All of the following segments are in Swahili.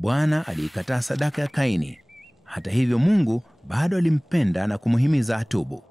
Bwana aliikataa sadaka ya Kaini. Hata hivyo, Mungu bado alimpenda na kumhimiza atubu.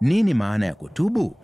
Nini maana ya kutubu?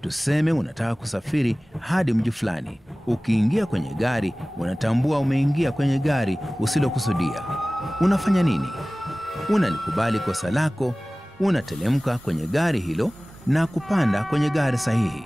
Tuseme unataka kusafiri hadi mji fulani. Ukiingia kwenye gari, unatambua umeingia kwenye gari usilokusudia. Unafanya nini? Unalikubali kosa lako, unatelemka kwenye gari hilo na kupanda kwenye gari sahihi.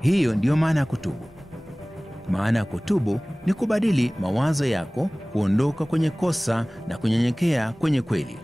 Hiyo ndiyo maana ya kutubu. Maana ya kutubu ni kubadili mawazo yako, kuondoka kwenye kosa na kunyenyekea kwenye kweli.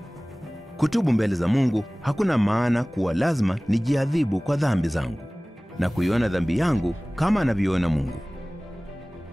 Kutubu mbele za Mungu hakuna maana kuwa lazima nijiadhibu kwa dhambi zangu na kuiona dhambi yangu kama anavyoona Mungu.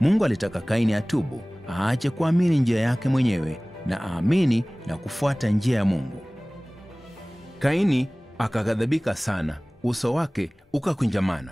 Mungu alitaka Kaini atubu, aache kuamini njia yake mwenyewe na aamini na kufuata njia ya Mungu. Kaini akaghadhabika sana, uso wake ukakunjamana.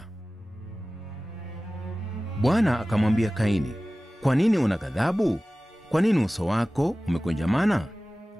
Bwana akamwambia Kaini, kwa nini una ghadhabu? Kwa nini uso wako umekunjamana?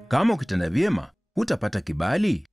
Kama ukitenda vyema hutapata kibali.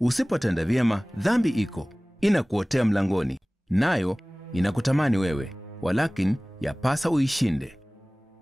Usipotenda vyema, dhambi iko inakuotea mlangoni, nayo inakutamani wewe, walakini yapasa uishinde.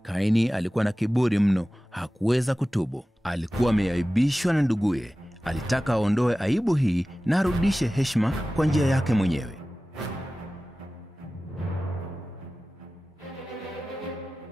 Kaini alikuwa na kiburi mno, hakuweza kutubu. Alikuwa ameaibishwa na nduguye. Alitaka aondoe aibu hii na arudishe heshima kwa njia yake mwenyewe.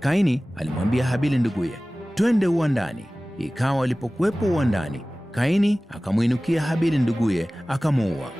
Kaini alimwambia Habili nduguye, twende uwandani. Ikawa walipokuwepo uwandani, Kaini akamwinukia Habili nduguye akamuua.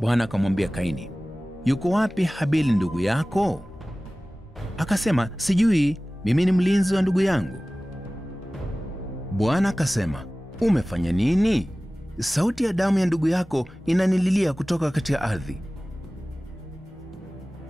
Bwana akamwambia Kaini, yuko wapi Habili ndugu yako? Akasema, sijui, mimi ni mlinzi wa ndugu yangu. Bwana akasema, umefanya nini? Sauti ya damu ya ndugu yako inanililia kutoka katika ardhi.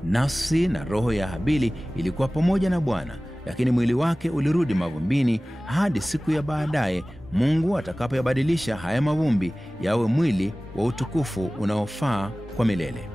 Nafsi na roho ya Habili ilikuwa pamoja na Bwana, lakini mwili wake ulirudi mavumbini hadi siku ya baadaye Mungu atakapoyabadilisha haya mavumbi yawe mwili wa utukufu unaofaa kwa milele.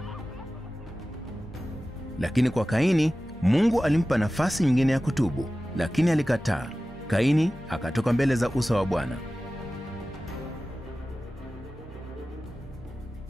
Lakini kwa Kaini, Mungu alimpa nafasi nyingine ya kutubu, lakini alikataa. Kaini akatoka mbele za uso wa Bwana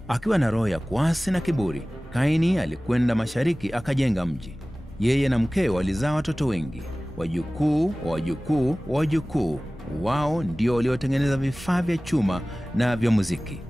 akiwa na roho ya kuasi na kiburi. Kaini alikwenda mashariki akajenga mji. Yeye na mkewe walizaa watoto wengi, wajukuu wa wajukuu wa wajukuu wao ndio waliotengeneza vifaa vya chuma na vya muziki.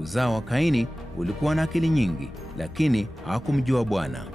Uzao wa Kaini ulikuwa na akili nyingi, lakini hawakumjua Bwana.